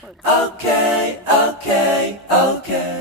เปิด Okay, okay, okay.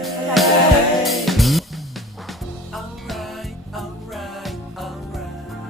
Alright, alright, alright.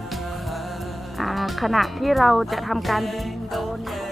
อ่าขณะที่เราจะทำการบินโดรนอยู่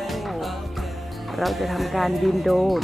เราจะทำการบินโดรน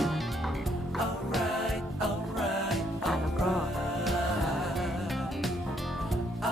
อ่าแล้วก็อ่า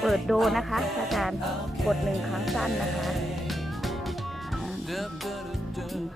เปิดโดรนนะคะอาจารย์กดหนึ่งครั้งสั้นนะคะหนึ่ง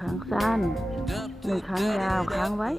ครั้งสั้นหนึ่งครั้งยาวค้างไว้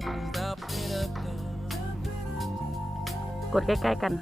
กดใกล้ ๆ กัน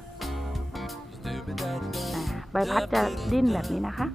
ใบพัดจะดิ้นแบบนี้นะคะ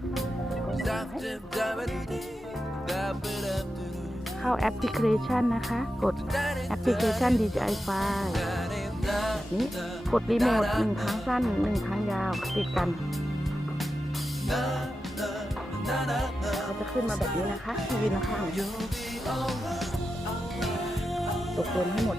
เข้าแอปพลิเคชันนะคะ กดแอปพลิเคชัน DJI File นี้กดรีโมทหนึ่งครั้งสั้นหนึ่งครั้งยาวติดกัน จะขึ้นมาแบบนี้นะคะที่ยืนข้างตกลงให้หมด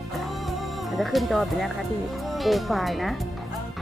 มันจะขึ้นจอแบบนี้นะคะที่โปรไฟล์นะ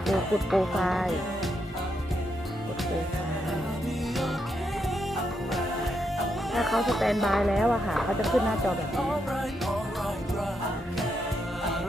โปรกดโปรไฟล์กดโปรไฟล์ถ้าเขาสแตนบายแล้วอะค่ะเขาจะขึ้นหน้าจอแบบนี้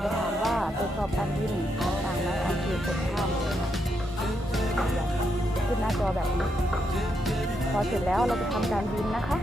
จะถามว่าตรวจสอบการบินต่างๆนะอันคือกดข้ามเลยขึ้นหน้าจอแบบนี้ พอเสร็จแล้วเราจะทำการบินนะคะ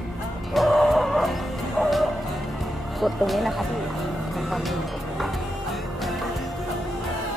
กดตรงนี้นะคะที่ทำการบิน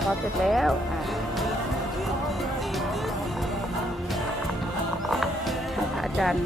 พอเสร็จแล้วอะให้พระอาจารย์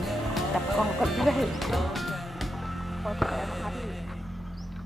จับกล้องก็ได้พอเสร็จแล้วนะคะที่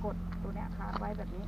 กดตัวเนี้ยค้างไว้แบบนี้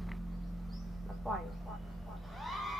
แล้วปล่อย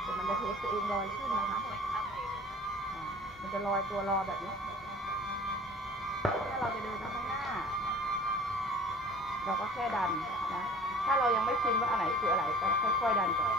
เดี๋ยวมันจะเทคตัวเองลอยขึ้นนะคะมันจะลอยตัวรอแบบนี้ ถ้าเราจะเดินไปข้างหน้า เราก็แค่ดันนะ ถ้าเรายังไม่ชินว่าอันไหนคืออะไรก็ค่อยๆดันก่อน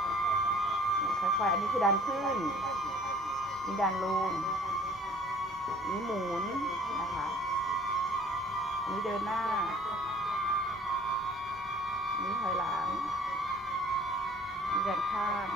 ค่อยๆอันนี้คือดันขึ้นนี่ดันลงนี่หมุนนะคะอันนี้เดินหน้านี่ถอยหลังนี่ดันข้าง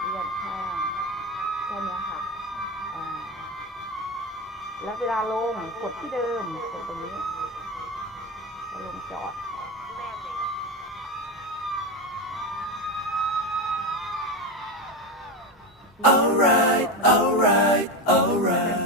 นี่ดันข้างแค่นี้ค่ะแล้วเวลาลงกดที่เดิมกดตรงนี้ แล้วลงจอด Alright, alright, alright.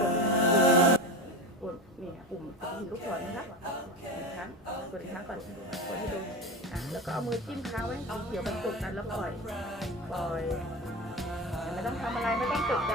กดนี่ปุ่มหินลูกศรนะคะหนึ่งครั้งกดอีกครั้งก่อนกดให้ดูอะแล้วก็เอามือจิ้มค้างไว้สีเขียวบรรจุกันแล้วปล่อยปล่อยแต่ไม่ต้องทำอะไรไม่ต้องตกใจ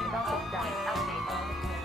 ไม่ต้องตกใจ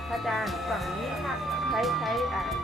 พระอาจารย์ฝั่งนี้ค่ะ ใช้ใช้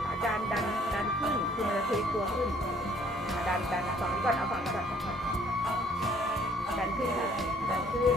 อาจารย์ดันดันขึ้นคือมันจะเทตัวขึ้นดันดันฝั่งนี้ก่อนเอาฝั่งนี้ก่อนดันขึ้นค่ะดันขึ้น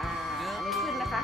อ่าอันนี้ขึ้นนะคะ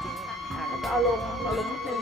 อ่าแล้วก็เอาลงเอาลงนิดนึง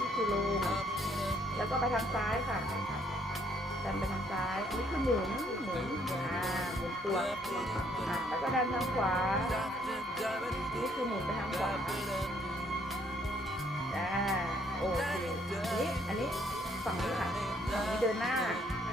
นี่คือลงแล้วก็ไปทางซ้ายค่ะดันไปทางซ้ายอันนี้คือหมุนหมุนอ่าหมุนตัวอ่าแล้วก็ดันทางขวานี่คือหมุนไปทางขวา อ่าโอเคทีนี้อันนี้ฝั่งนี้ค่ะฝั่งนี้เดินหน้า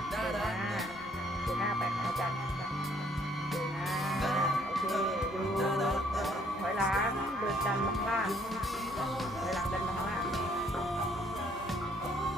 เดินหน้าเดินหน้าไปค่ะอาจารย์เดินหน้าโอเคดูถอยหลังเดินดันมาข้างล่างถอยหลังดันมาข้างล่าง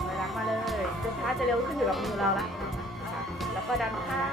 ถอยหลังมาเลยจะช้าจะเร็วขึ้นอยู่กับมือเราละแล้วก็ดันข้างสไลด์ข้างสไลด์ข้าง